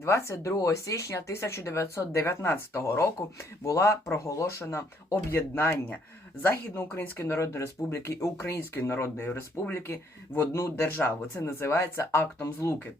22 січня 1919 року була проголошена об'єднання Західноукраїнської Народної Республіки і Української Народної Республіки в одну державу. Це називається актом злуки.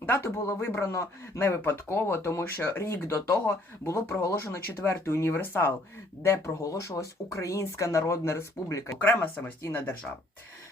Дату було вибрано не випадково, тому що рік до того було проголошено четвертий універсал, де проголошувалась Українська Народна Республіка, окрема самостійна держава.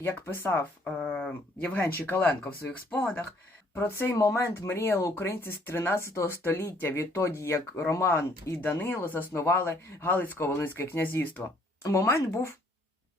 Як писав е, Євген Чікаленко в своїх спогадах, про цей момент мріяли українці з 13 століття, відтоді як Роман і Данило заснували Галицько-Волинське князівство. Момент був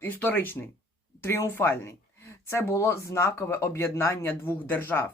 історичний, тріумфальний. Це було знакове об'єднання двох держав.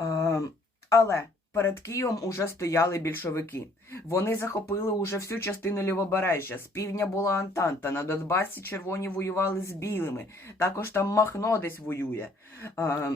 Е, але перед Києвом уже стояли більшовики. Вони захопили уже всю частину лівобережжя. З півдня була Антанта, на Донбасі червоні воювали з білими. Також там Махно десь воює. Е,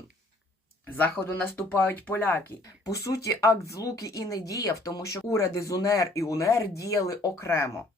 Заходу наступають поляки. По суті, акт злуки і не діяв, тому що уряди з УНР і УНР діяли окремо.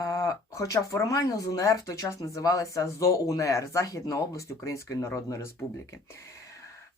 Е, Хоча формально з УНР в той час називалася ЗОУНР Західна область Української Народної Республіки.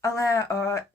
Але е,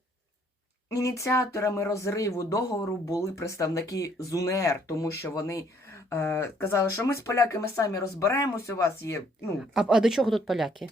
ініціаторами розриву договору були представники з УНР, тому що вони е, казали, що ми з поляками самі розберемось. У вас є ну, А, а до чого тут поляки?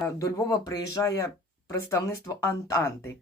е, до Львова приїжджає представництво Антанти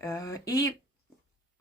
е, і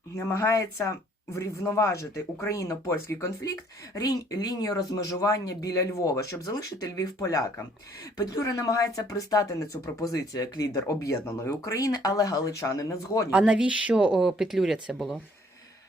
намагається врівноважити україно-польський конфлікт рінь, лінію розмежування біля Львова, щоб залишити Львів полякам. Петлюра намагається пристати на цю пропозицію як лідер об'єднаної України, але галичани не згодні. А навіщо о, Петлюрі це було?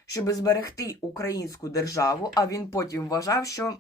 щоб зберегти українську державу, а він потім вважав, що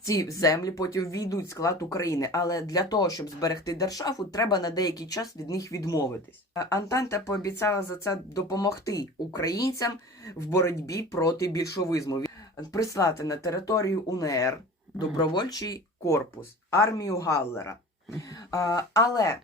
ці землі потім війдуть в склад України. Але для того, щоб зберегти державу, треба на деякий час від них відмовитись. Антанта пообіцяла за це допомогти українцям в боротьбі проти більшовизму. Прислати на територію УНР добровольчий корпус, армію Галлера. Але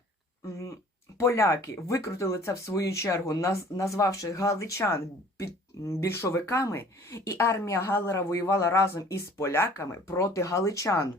поляки викрутили це в свою чергу, назвавши галичан більшовиками, і армія Галлера воювала разом із поляками проти галичан.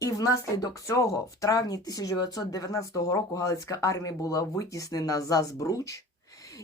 І внаслідок цього, в травні 1919 року, Галицька армія була витіснена за Збруч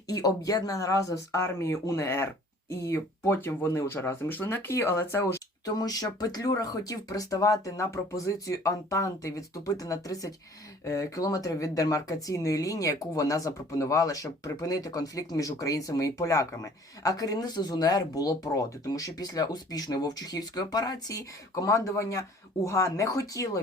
і об'єднана разом з армією УНР. І потім вони вже разом йшли на Київ, але це вже тому, що Петлюра хотів приставати на пропозицію Антанти відступити на 30 е, кілометрів від демаркаційної лінії, яку вона запропонувала, щоб припинити конфлікт між українцями і поляками. А керівництво з УНР було проти, тому що після успішної Вовчухівської операції командування УГА не хотіло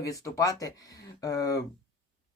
відступати. Е,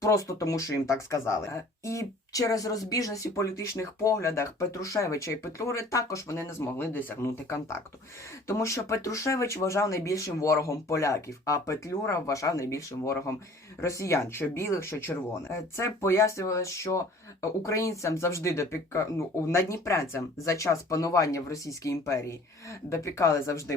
Просто тому, що їм так сказали. І через розбіжності в політичних поглядах Петрушевича і Петлюри також вони не змогли досягнути контакту. Тому що Петрушевич вважав найбільшим ворогом поляків, а Петлюра вважав найбільшим ворогом росіян, що білих, що червоних. Е, Це пояснювало, що е, українцям завжди допіка... ну, надніпрянцям за час панування в Російській імперії допікали завжди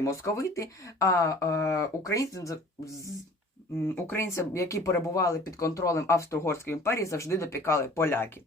московити, а е, українцям українцям, які перебували під контролем Австро-Угорської імперії, завжди допікали поляки.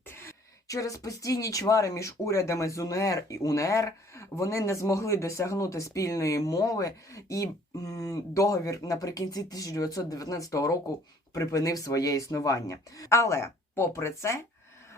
Через постійні чвари між урядами з УНР і УНР вони не змогли досягнути спільної мови, і м, договір наприкінці 1919 року припинив своє існування. Але, попри це,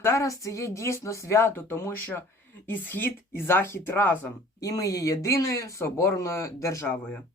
зараз це є дійсно свято, тому що і схід, і захід разом, і ми є єдиною соборною державою.